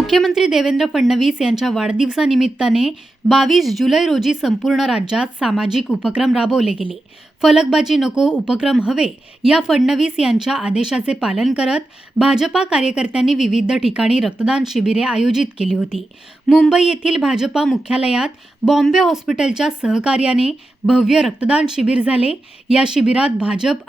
मुख्यमंत्री देवेंद्र फडणवीस यांच्या वाढदिवसानिमित्ताने बावीस जुलै रोजी संपूर्ण राज्यात सामाजिक उपक्रम राबवले गेले. फलकबाजी नको उपक्रम हवे या फडणवीस यांच्या आदेशाचे पालन करत भाजपा कार्यकर्त्यांनी विविध ठिकाणी रक्तदान शिबिरे आयोजित केली होती. मुंबई येथील भाजपा मुख्यालयात बॉम्बे हॉस्पिटलच्या सहकार्याने भव्य रक्तदान शिबिर झाले. या शिबिरात भाजप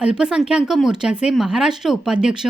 अल्पसंख्याक मोर्चाचे महाराष्ट्र उपाध्यक्ष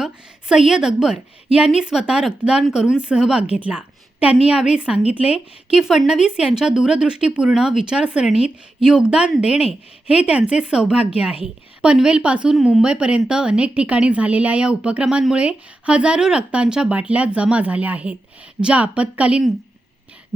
सय्यद अकबर यांनी स्वतः रक्तदान करून सहभाग घेतला. त्यांनी यावेळी सांगितले की फडणवीस यांच्या दूरदृष्टीपूर्ण विचारसरणीत योगदान देणे हे त्यांचे सौभाग्य आहे. पनवेलपासून मुंबईपर्यंत अनेक ठिकाणी झालेल्या या उपक्रमांमुळे हजारो रक्तांच्या बाटल्या जमा झाल्या आहेत ज्या आपत्कालीन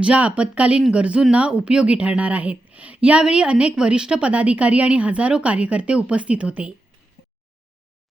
ज्या आपत्कालीन गरजूंना उपयोगी ठरणार आहेत. यावेळी अनेक वरिष्ठ पदाधिकारी आणि हजारो कार्यकर्ते उपस्थित होते.